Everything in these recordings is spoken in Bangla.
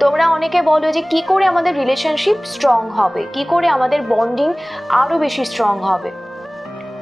তোমরা অনেকে বলো যে কি করে আমাদের রিলেশনশিপ স্ট্রং হবে? কি করে আমাদের বন্ডিং আরও বেশি স্ট্রং হবে?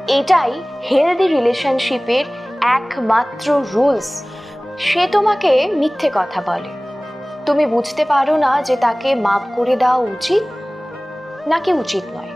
এটাই হেলদি রিলেশনশিপের একমাত্র রুলস সে তোমাকে মিথ্যে কথা বলে। তুমি বুঝতে পারো না যে তাকে মাপ করে দেওয়া উচিত নাকি উচিত নয়।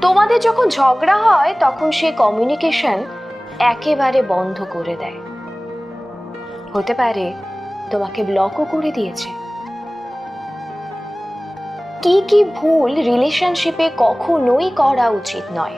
তোমাদের যখন ঝগড়া হয়, তখন সে কমিউনিকেশন একেবারে বন্ধ করে দেয়। হতে পারে তোমাকে ব্লকও করে দিয়েছে। কি কি ভুল রিলেশনশিপে কখনোই করা উচিত নয়।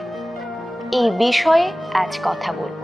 এই বিষয়ে আজ কথা বলব।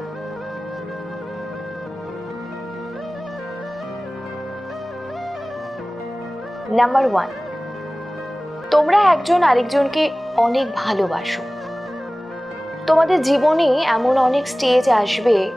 নাম্বার ওয়ান তোমরা একজন আরেকজনকে অনেক ভালোবাসো। তোমাদের জীবনে এমন অনেক স্টেজ আসবে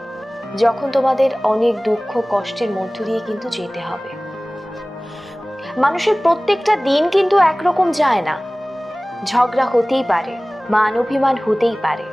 যখন তোমাদের অনেক দুঃখ কষ্টের মধ্য দিয়ে কিন্তু যেতে হবে। মানুষের প্রত্যেকটা দিন কিন্তু একরকম যায় না। ঝগড়া হতেই পারে, মান অভিমান হতেই পারে।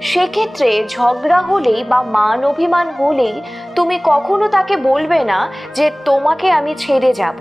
সেক্ষেত্রে ঝগড়া হলেই বা মান অভিমান হলেই তুমি কখনো তাকে বলবে না যে, তোমাকে আমি ছেড়ে যাব।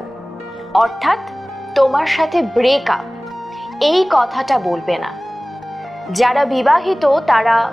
অর্থাৎ তোমার সাথে ব্রেক আপ এই কথাটা বলবে না। যারা বিবাহিত তারা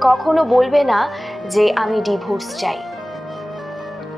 কখনো বলবে না যে আমি ডিভোর্স চাই।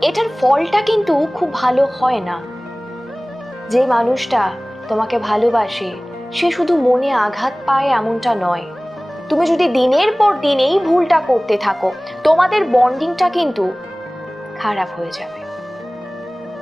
এটার ফলটা কিন্তু খুব ভালো হয় না। যে মানুষটা তোমাকে ভালোবাসে, সে শুধু মনে আঘাত পায় এমনটা নয়। তুমি যদি দিনের পর দিন এই ভুলটা করতে থাকো, তোমাদের বন্ডিংটা কিন্তু খারাপ হয়ে যাবে।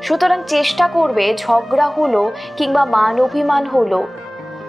সুতরাং চেষ্টা করবে, ঝগড়া হলো কিংবা মান অভিমান হলো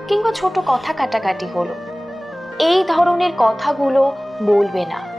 কিংবা ছোট কথা কাটাকাটি হলো, এই ধরনের কথাগুলো বলবে না।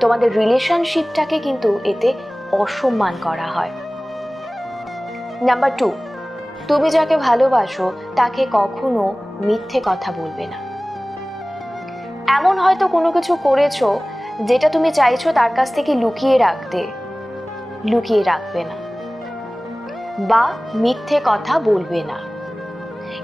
তোমাদের রিলেশনশিপটাকে কিন্তু এতে অসম্মান করা হয়। নাম্বার টু তুমি যাকে ভালোবাসো, তাকে কখনো মিথ্যে কথা বলবে না। এমন হয়তো কোনো কিছু করেছ, যেটা তুমি চাইছো তার কাছ থেকে লুকিয়ে রাখতে, লুকিয়ে রাখবে না। বা মিথ্যে কথা বলবে না।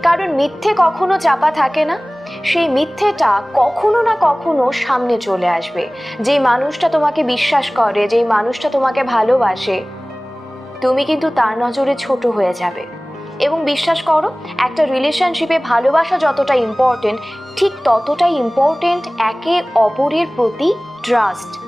কারণ মিথ্যে কখনো চাপা থাকে না। সেই মিথ্যেটা কখনো না কখনো সামনে চলে আসবে। যেই মানুষটা তোমাকে বিশ্বাস করে, যেই মানুষটা তোমাকে ভালোবাসে, তুমি কিন্তু তার নজরে ছোট হয়ে যাবে। এবং বিশ্বাস করো, একটা রিলেশনশিপে ভালোবাসা যতটা ইম্পর্টেন্ট ঠিক ততটাই ইম্পর্টেন্ট একে অপরের প্রতি ট্রাস্ট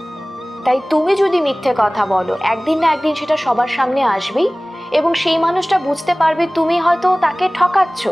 তাই তুমি যদি মিথ্যে কথা বলো, একদিন না একদিন সেটা সবার সামনে আসবেই। এবং সেই মানুষটা বুঝতে পারবে তুমি হয়তো তাকে ঠকাচ্ছ।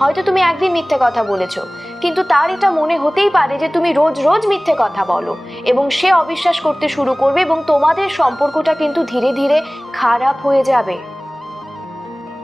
হয়তো তুমি একদিন মিথ্যে কথা বলেছ, কিন্তু তার এটা মনে হতেই পারে যে তুমি রোজ রোজ মিথ্যে কথা বলো এবং সে অবিশ্বাস করতে শুরু করবে এবং তোমাদের সম্পর্কটা কিন্তু ধীরে ধীরে খারাপ হয়ে যাবে।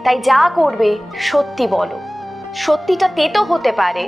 তাই যা করবে সত্যি বলো। সত্যিটা তেতো হতে পারে,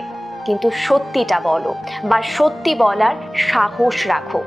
কিন্তু সত্যিটা বলো বা সত্যি বলার সাহস রাখো।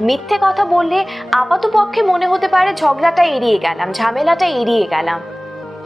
মিথ্যে কথা বললে আপাতপক্ষে মনে হতে পারে ঝগড়াটা এড়িয়ে গেলাম, ঝামেলাটা এড়িয়ে গেলাম।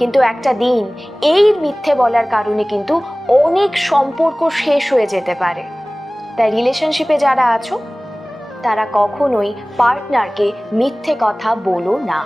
কিন্তু একটা দিন এই মিথ্যে বলার কারণে কিন্তু অনেক সম্পর্ক শেষ হয়ে যেতে পারে। তাই রিলেশনশিপে যারা আছো, তারা কখনোই পার্টনারকে মিথ্যে কথা বলো না।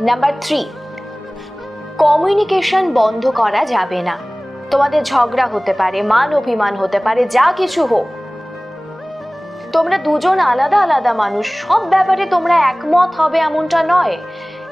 নাম্বার থ্রি কমিউনিকেশন বন্ধ করা যাবে না। তোমাদের ঝগড়া হতে পারে, মান অভিমান হতে পারে, যা কিছু হোক। তোমরা দুজন আলাদা আলাদা মানুষ, সব ব্যাপারে তোমরা একমত হবে এমনটা নয়।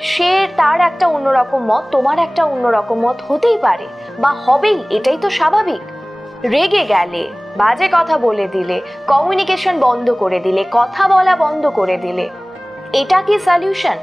সে তার একটা অন্যরকম মত, তোমার একটা অন্যরকম মত হতেই পারে, বা হবেই, এটাই তো স্বাভাবিক। রেগে গেলে, বাজে কথা বলে দিলে কমিউনিকেশন বন্ধ করে দিলে, কথা বলা বন্ধ করে দিলে, এটা কি সলিউশন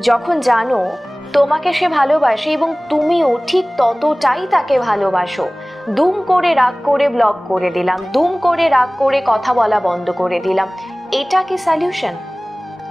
যখন জানো, তোমাকে সে ভালোবাসে এবং তুমিও ঠিক ততটাই তাকে ভালোবাসো। দুম করে, রাগ করে ব্লক করে দিলাম, দুম করে, রাগ করে, কথা বলা বন্ধ করে দিলাম, এটা কি সলিউশন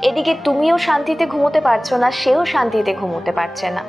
এদিকে তুমিও শান্তিতে ঘুমোতে পারছ না, সেও শান্তিতে ঘুমোতে পারছে না।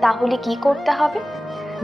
তাহলে কি করতে হবে?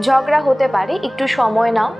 ঝগড়া হতে পারে, একটু সময় নাও।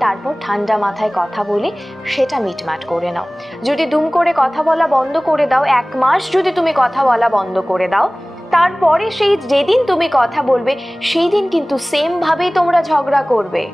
তারপর ঠান্ডা মাথায় কথা বলে সেটা মিটমাট করে নাও। যদি দুম করে কথা বলা বন্ধ করে দাও, এক মাস যদি তুমি কথা বলা বন্ধ করে দাও, তারপরে সেই যেদিন তুমি কথা বলবে সেই দিন কিন্তু সেম ভাবেই তোমরা ঝগড়া করবে।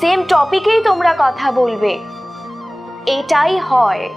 সেম টপিকেই তোমরা কথা বলবে। এটাই হয়।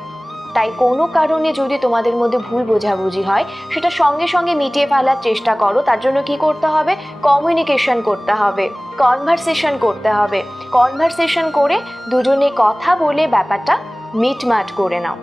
তাই কোনো কারণে যদি তোমাদের মধ্যে ভুল বোঝাবুঝি হয়, সেটা সঙ্গে সঙ্গে মিটিয়ে ফেলার চেষ্টা করো। তার জন্য কি করতে হবে? কমিউনিকেশন করতে হবে কনভারসেশন করতে হবে। কনভারসেশন করে দুজনে কথা বলে ব্যাপারটা মিটমাট করে নাও।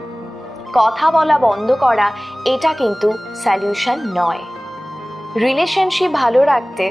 কথা বলা বন্ধ করা, এটা কিন্তু সলিউশন নয়। রিলেশনশিপ ভালো রাখতে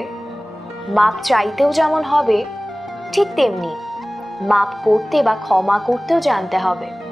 মাপ চাইতেও যেমন হবে, ঠিক তেমনি মাপ করতে বা ক্ষমা করতেও জানতে হবে।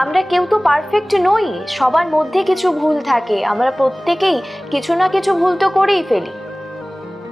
আমরা কেউ তো পারফেক্ট নই। সবার মধ্যে কিছু ভুল থাকে। আমরা প্রত্যেকেই কিছু না কিছু ভুল তো করেই ফেলি।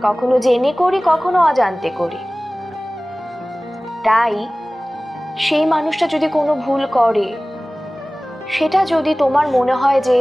কখনো জেনে করি, কখনো অজান্তে করি। তাই সেই মানুষটা যদি কোনো ভুল করে, সেটা যদি তোমার মনে হয় যে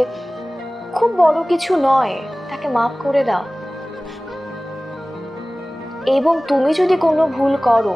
খুব বড় কিছু নয়, তাকে মাফ করে দাও। এবং তুমি যদি কোনো ভুল করো,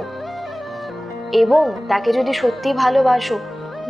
এবং তাকে যদি সত্যি ভালোবাসো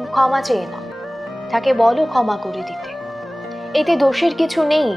ক্ষমা চেয়ে নাও। তাকে বলো ক্ষমা করে দিতে। এতে দোষের কিছু নেই।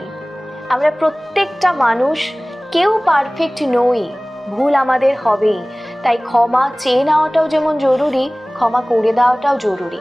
আমরা প্রত্যেকটা মানুষ, কেউ পারফেক্ট নই। ভুল আমাদের হবেই। তাই ক্ষমা চেয়ে নেওয়াটাও যেমন জরুরি, ক্ষমা করে দেওয়াটাও জরুরি।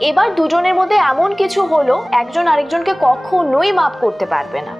এবার দুজনের মধ্যে এমন কিছু হলো, একজন আরেকজনকে কখনোই মাপ করতে পারবে না।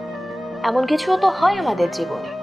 এমন কিছুও তো হয় আমাদের জীবনে।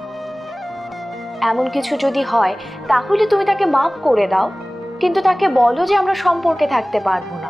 এমন কিছু যদি হয়, তাহলে তুমি তাকে মাপ করে দাও। কিন্তু তাকে বলো যে আমরা সম্পর্কে থাকতে পারব না।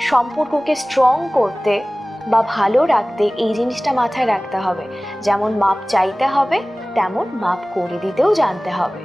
সম্পর্ককে স্ট্রং করতে বা ভালো রাখতে এই জিনিসটা মাথায় রাখতে হবে। যেমন মাপ চাইতে হবে, তেমন মাপ করে দিতেও জানতে হবে।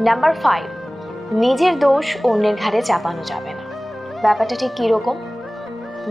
নাম্বার ফাইভ নিজের দোষ অন্যের ঘাড়ে চাপানো যাবে না। ব্যাপারটা ঠিক কীরকম?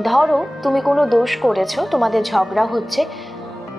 ধরো তুমি কোনো দোষ করেছ, তোমাদের ঝগড়া হচ্ছে,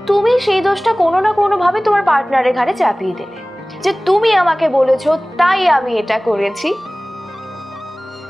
তুমি সেই দোষটা কোনো না কোনোভাবে তোমার পার্টনারের ঘাড়ে চাপিয়ে দেবে। যে তুমি আমাকে বলেছ তাই আমি এটা করেছি।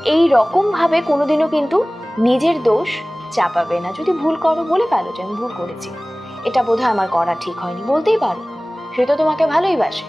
এই রকম ভাবে কোনোদিনও কিন্তু নিজের দোষ চাপাবে না। যদি ভুল করো বলে ফেলো যে আমি ভুল করেছি। এটা বোধহয় আমার করা ঠিক হয়নি। বলতেই পারো, সে তো তোমাকে ভালোই বাসে।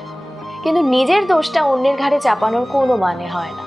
কিন্তু নিজের দোষটা অন্যের ঘাড়ে চাপানোর কোনো মানে হয় না।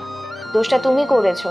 দোষটা তুমি করেছ।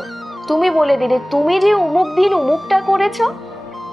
তুমি বলে দিলে, তুমি যে উমুক দিন উমুকটা করেছ,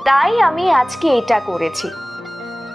তাই আমি আজকে এটা করেছি।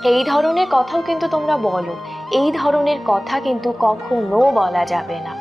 এই ধরনের কথাও কিন্তু তোমরা বলো। এই ধরনের কথা কিন্তু কখনো বলা যাবে না।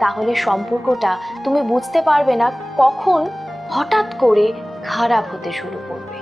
তাহলে সম্পর্কটা তুমি বুঝতে পারবে না কখন হঠাৎ করে খারাপ হতে শুরু করবে।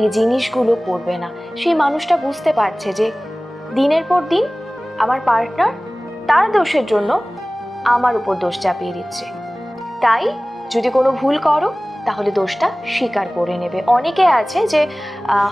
এই জিনিসগুলো করবে না। সেই মানুষটা বুঝতে পারছে যে দিনের পর দিন আমার পার্টনার তার দোষের জন্য আমার উপর দোষ চাপিয়ে দিচ্ছে। তাই যদি কোনো ভুল করো, তাহলে দোষটা স্বীকার করে নেবে। অনেকে আছে যে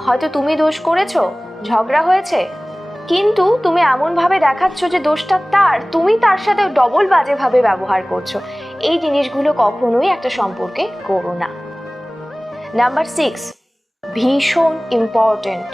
হয়তো তুমি দোষ করেছ, ঝগড়া হয়েছে কিন্তু তুমি এমনভাবে দেখাচ্ছ যে দোষটা তার, তুমি তার সাথে ডবল বাজেভাবে ব্যবহার করছ। এই জিনিসগুলো কখনোই একটা সম্পর্কে করো না। নাম্বার সিক্স ভীষণ ইম্পর্টেন্ট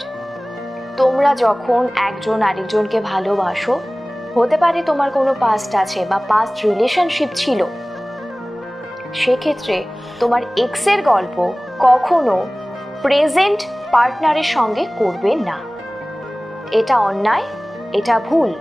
তোমরা যখন একজন আরেকজনকে ভালোবাসো, হতে পারে তোমার কোনো পাস্ট আছে বা পাস্ট রিলেশনশিপ ছিল, সেক্ষেত্রে তোমার এক্সের গল্প কখনো প্রেজেন্ট পার্টনারের সঙ্গে করবে না। এটা অন্যায়, এটা ভুল।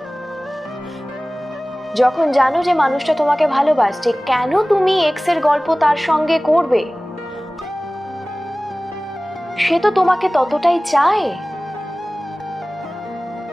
যখন জানো যে মানুষটা তোমাকে ভালোবাসছে, কেন তুমি এক্সের গল্প তার সঙ্গে করবে? সে তো তোমাকে ততটাই চায়।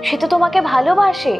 সে তো তোমাকে ভালোবাসে।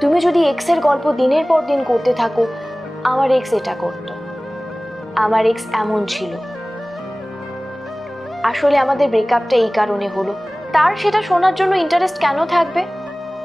তুমি যদি এক্সের গল্প দিনের পর দিন করতে থাকো, আমার এক্স এটা করতো। আমার এক্স এমন ছিল। আসলে আমাদের ব্রেকআপটা এই কারণে হলো। তার সেটা শোনার জন্য ইন্টারেস্ট কেন থাকবে?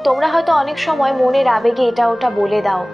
তোমরা হয়তো অনেক সময় মনের আবেগে এটা ওটা বলে দাও।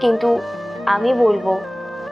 কিন্তু আমি বলব,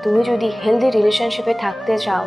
তুমি যদি হেলদি রিলেশনশিপে থাকতে চাও,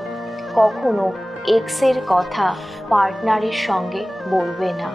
কখনো এক্সের কথা পার্টনারের সঙ্গে বলবে না।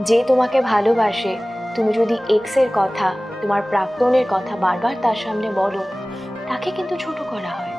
যে তোমাকে ভালোবাসে, তুমি যদি এক্সের কথা, তোমার প্রাক্তনের কথা বারবার তার সামনে বলো, তাকে কিন্তু ছোট করা হয়।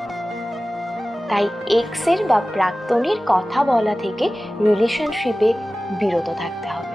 তাই এক্সের বা প্রাক্তনের কথা বলা থেকে রিলেশনশিপে বিরত থাকতে হবে।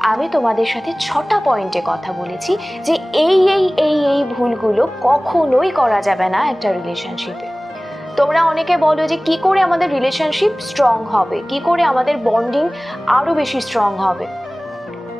আমি তোমাদের সাথে ছটা পয়েন্টে কথা বলেছি যে এই এই এই এই ভুলগুলো কখনোই করা যাবে না একটা রিলেশনশিপে তোমরা অনেকে বলো যে কি করে আমাদের রিলেশনশিপ স্ট্রং হবে? কি করে আমাদের বন্ডিং আরও বেশি স্ট্রং হবে?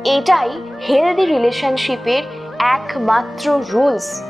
এটাই হেলদি রিলেশনশিপের একমাত্র রুলস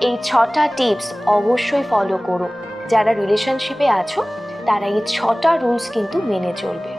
এই ছটা টিপস অবশ্যই ফলো করো। যারা রিলেশনশিপে আছো, তারা এই ছটা রুলস কিন্তু মেনে চলবে।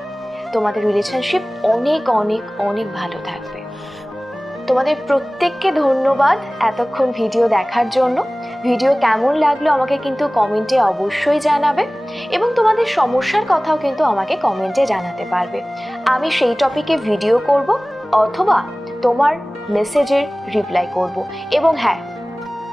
তোমাদের রিলেশনশিপ অনেক অনেক অনেক ভালো থাকবে। তোমাদের প্রত্যেককে ধন্যবাদ এতক্ষণ ভিডিও দেখার জন্য। ভিডিও কেমন লাগল আমাকে কিন্তু কমেন্টে অবশ্যই জানাবে এবং তোমাদের সমস্যার কথাও কিন্তু আমাকে কমেন্টে জানাতে পারবে। আমি সেই টপিকে ভিডিও করব অথবা তোমার মেসেজের রিপ্লাই করব। এবং হ্যাঁ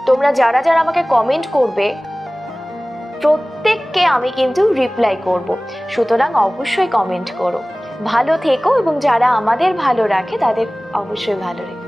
তোমরা যারা যারা আমাকে কমেন্ট করবে প্রত্যেককে আমি কিন্তু রিপ্লাই করব। সুতরাং অবশ্যই কমেন্ট করো। ভালো থেকো এবং যারা আমাদের ভালো রাখে তাদের অবশ্যই ভালো রেখো।